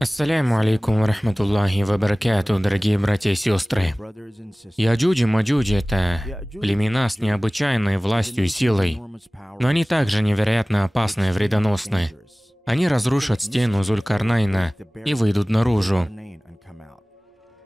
Ассаляму алейкум ва рахматуллахи ва баракятух, дорогие братья и сестры. Яджуджи Маджуджи – это племена с необычайной властью и силой, но они также невероятно опасны и вредоносны. Они разрушат стену Зулькарнайна и выйдут наружу.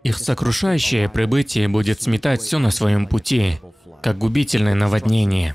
Их сокрушающее прибытие будет сметать все на своем пути, как губительное наводнение.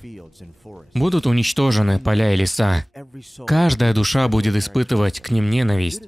Будут уничтожены поля и леса. Каждая душа будет испытывать к ним ненависть.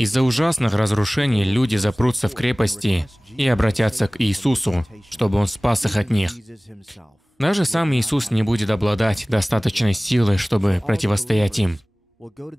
Из-за ужасных разрушений люди запрутся в крепости и обратятся к Иисусу, чтобы Он спас их от них. Даже сам Иисус не будет обладать достаточной силой, чтобы противостоять им.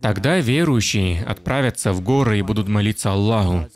Тогда верующие отправятся в горы и будут молиться Аллаху.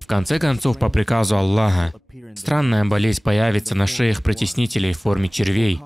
В конце концов, по приказу Аллаха, странная болезнь появится на шеях притеснителей в форме червей,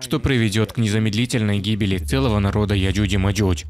что приведет к незамедлительной гибели целого народа Яджудж-Маджудж.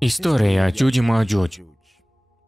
История Яджудж-Маджудж.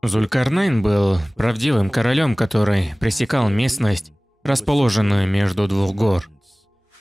Зулькарнайн был правдивым королем, который пересекал местность, расположенную между двух гор.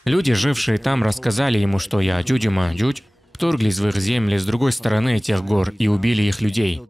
Люди, жившие там, рассказали ему, что Яджудж-Маджудж вторглись в их земли с другой стороны этих гор и убили их людей.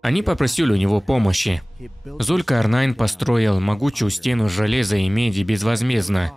Они попросили у него помощи. Зулькарнайн построил могучую стену железа и меди безвозмездно,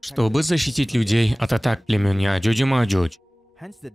чтобы защитить людей от атак племен Яджудж-Маджудж.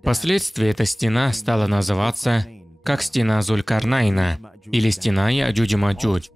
Впоследствии эта стена стала называться как стена Зулькарнайна или стена Яджуджи-Маджудж.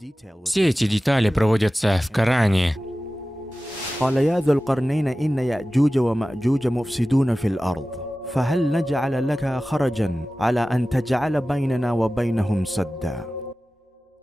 Все эти детали проводятся в Коране. قال يا ذو القرنين إن يأجوج ومأجوج مفسدون في الأرض فهل نجعل لك خرجا على أن تجعل بيننا وبينهم سدا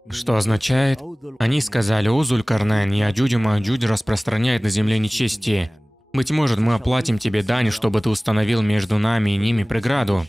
Что означает, они сказали, о Зулькарнайн, Яджуджи Маджудж распространяет на земле нечестие. Быть может, мы оплатим тебе дань, чтобы ты установил между нами и ними преграду.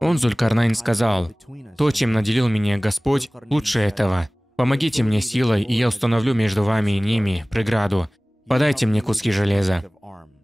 Он, Зулькарнайн, сказал, «То, чем наделил меня Господь, лучше этого. Помогите мне силой, и я установлю между вами и ними преграду. Подайте мне куски железа».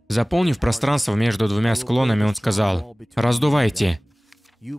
Заполнив пространство между двумя склонами, он сказал, «Раздувайте».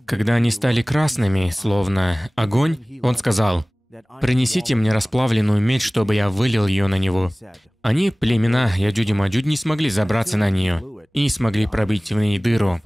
Когда они стали красными, словно огонь, он сказал, «Принесите мне расплавленную медь, чтобы я вылил ее на него». Они, племена Яджудж и Маджудж, не смогли забраться на нее и не смогли пробить в ней дыру.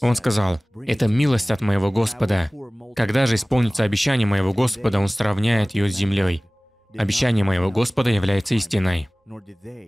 Он сказал, «Это милость от моего Господа. Когда же исполнится обещание моего Господа, Он сравняет ее с землей. Обещание моего Господа является истиной».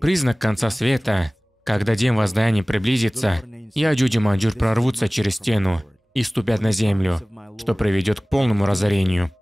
Признак конца света, когда день воздаяния приблизится, Яджудж и Маджудж прорвутся через стену и ступят на землю, что приведет к полному разорению.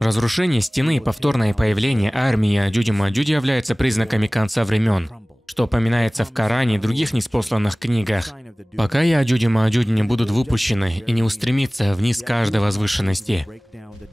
Разрушение стены и повторное появление армии Яджудж и Маджудж являются признаками конца времен, что упоминается в Коране и других ниспосланных книгах. Пока Яджудж и Маджудж не будут выпущены и не устремятся вниз с каждой возвышенности.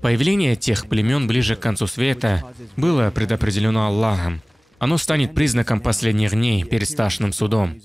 Появление тех племен ближе к концу света было предопределено Аллахом. Оно станет признаком последних дней перед страшным судом.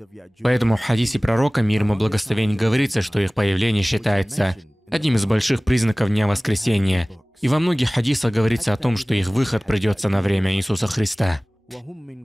Поэтому в хадисе пророка мир ему благословение говорится, что их появление считается одним из больших признаков Дня Воскресения. И во многих хадисах говорится о том, что их выход придется на время Иисуса Христа.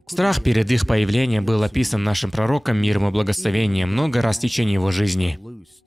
Страх перед их появлением был описан нашим пророком мир ему благословения много раз в течение его жизни.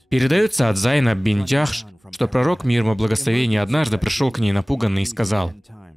Передается от Зайна бин Джахш, что пророк мир ему благословения однажды пришел к ней напуганный и сказал,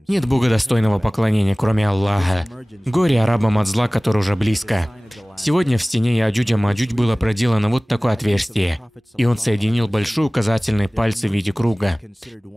«Нет Бога достойного поклонения, кроме Аллаха. Горе арабам от зла, который уже близко. Сегодня в стене Яджудж и Маджудж было проделано вот такое отверстие, и он соединил большой указательный пальцы в виде круга.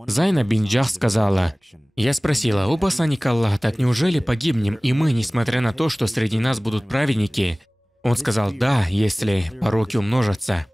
Зайнаб бинт Джахш сказала, «Я спросила, о посланник Аллаха, так неужели погибнем и мы, несмотря на то, что среди нас будут праведники?» Он сказал, «Да, если пороки умножатся».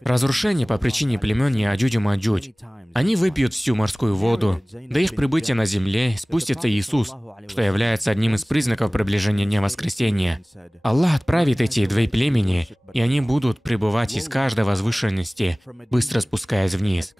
Разрушение по причине племен Яджудж и Маджудж. Они выпьют всю морскую воду. До их прибытия на земле спустится Иисус, что является одним из признаков приближения Дня Воскресения. Аллах отправит эти две племени, и они будут пребывать из каждой возвышенности, быстро спускаясь вниз.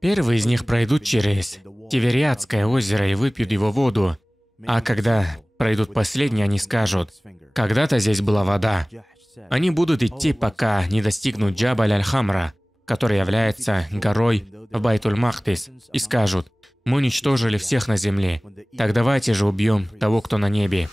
Первые из них пройдут через Тивериадское озеро и выпьют его воду, а когда пройдут последние, они скажут, «Когда-то здесь была вода». Они будут идти, пока не достигнут Джабаль Аль-Хамра, который является горой в Байтуль-Махдис, и скажут, «Мы уничтожили всех на земле, так давайте же убьем того, кто на небе».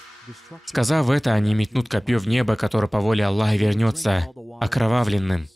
Сказав это, они метнут копье в небо, которое по воле Аллаха вернется окровавленным.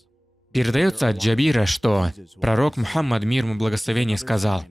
Передается от Джабира, что пророк Мухаммад мир ему благословение сказал,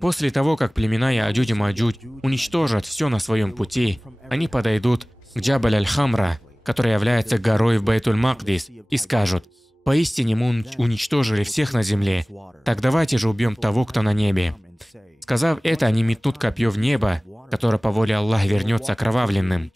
«После того, как племена Яджуди Маджудь уничтожат все на своем пути, они подойдут Джабаль Аль-Хамра, который является горой в Байтуль-Махдис, и скажут, Поистине мы уничтожили всех на земле. Так давайте же убьем того, кто на небе. Сказав это, они метнут копье в небо, которое по воле Аллаха вернется окровавленным.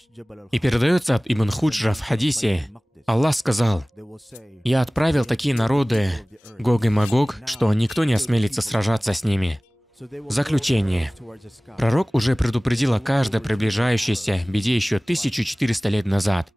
И передается от Ибн Худжра в хадисе. Аллах сказал, «Я отправил такие народы, Гог и Магог, что никто не осмелится сражаться с ними». Заключение. Пророк уже предупредил о каждой приближающейся беде еще 1400 лет назад.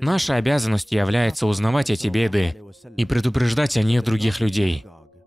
Наша обязанность является узнавать эти беды и предупреждать о них других людей.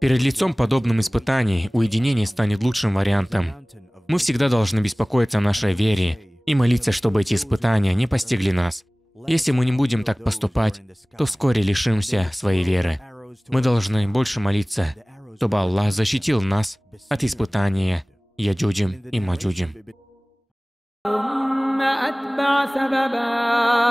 Перед лицом подобным испытаний уединение станет лучшим вариантом. Мы всегда должны беспокоиться о нашей вере и молиться, чтобы эти испытания не постигли нас. Если мы не будем так поступать, то вскоре лишимся своей веры. Мы должны больше молиться, чтобы Аллах защитил нас от испытания Яджуджем и Маджуджем.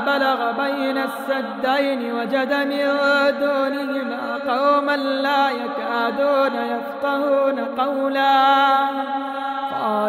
بلغ بين السدين وجد من دونهما قوما لا يكادون يفقهون قولا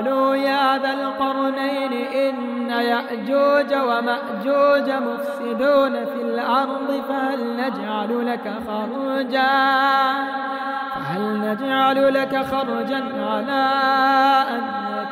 قالوا يا ذا القرنين إن يأجوج ومأجوج مفسدون في الأرض فهل نجعل لك خرجا فهل نجعل لك خرجا على أن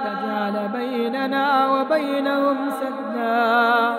تجعل بيننا وبينهم سدا؟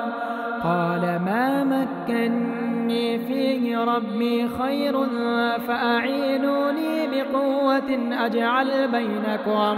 قال ما مكني فيه ربي خير فأعينوني بقوة أجعل بينكم.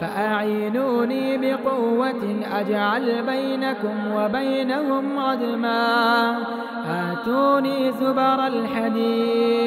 فأعينوني بقوة أجعل بينكم وبينهم ردما آتوني زبر الحديد.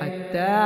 حتى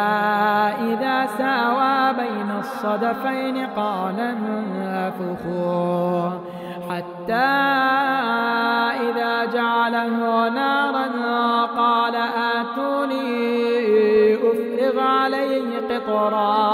إذا ساوى بين الصدفين قال انفخوا. حتى إذا جعله نارا قال آتوني أفرغ عليه قطرا.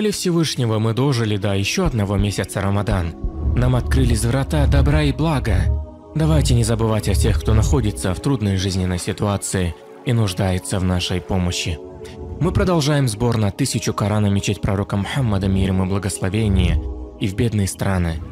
Воле Всевышнего мы дожили до еще одного месяца Рамадан. Нам открылись врата добра и блага. Давайте не забывать о тех, кто находится в трудной жизненной ситуации и нуждается в нашей помощи. Мы продолжаем сбор на тысячу Корана мечеть пророка Мухаммада миром и благословение и в бедные страны.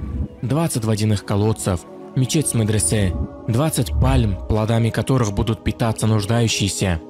20 водяных колодцев, мечеть с медресе, 20 пальм, плодами которых будут питаться нуждающиеся,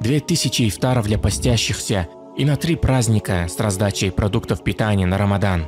2000 ифтаров для постящихся и на три праздника с раздачей продуктов питания на Рамадан.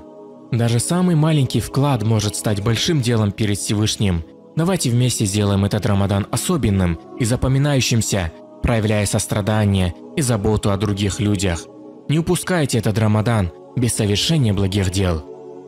Даже самый маленький вклад может стать большим делом перед Всевышним. Давайте вместе сделаем этот Рамадан особенным и запоминающимся, проявляя сострадание и заботу о других людях. Не упускайте этот Рамадан без совершения благих дел.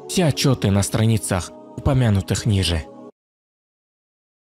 Все отчеты на страницах, упомянутых ниже.